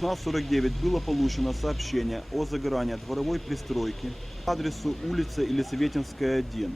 9 было получено сообщение о загорании дворовой пристройки по адресу улица Елисаветинская, 1.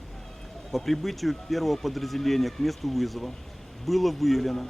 По прибытию первого подразделения к месту вызова было выявлено,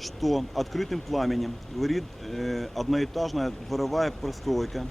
что открытым пламенем горит э, одноэтажная дворовая пристройка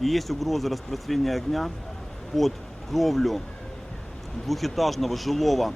и есть угроза распространения огня под кровлю двухэтажного жилого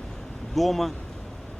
дома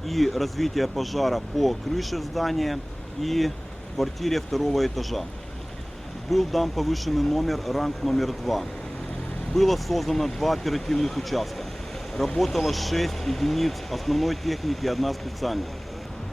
и развития пожара по крыше здания и квартире второго этажа. Был дан повышенный номер, ранг номер 2. Было создано два оперативных участка. Работало 6 единиц основной техники и одна специальная.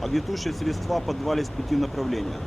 Огнетушие средства подвались пяти направлениях.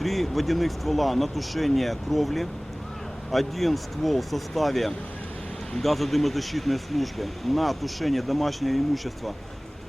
Три водяных ствола на тушение кровли, один ствол в составе газодымозащитной службы на тушение домашнего имущества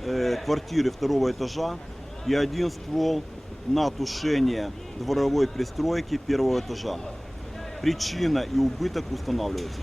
э, квартиры второго этажа и один ствол на тушение дворовой пристройки первого этажа. Причина и убыток устанавливаются.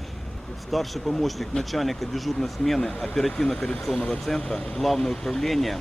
Старший помощник начальника дежурной смены оперативно-координационного центра Главное управление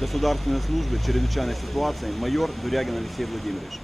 государственной службы чрезвычайной ситуации майор Дурягин Алексей Владимирович.